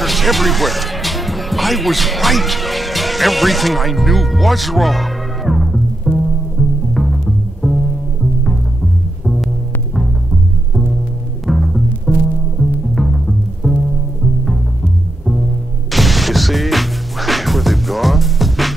monsters everywhere. I was right. Everything I knew was wrong. You see where they've gone?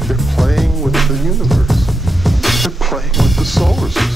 They're playing with the universe. They're playing with the solar system.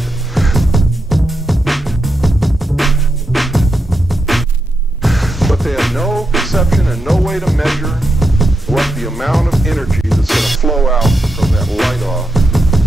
They have no conception and no way to measure what the amount of energy that's going to flow out from that light off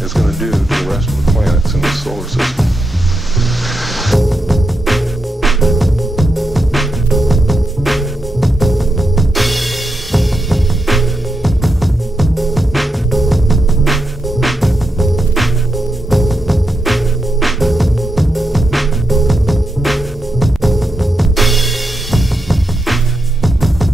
is going to do to the rest of the planets in the solar system.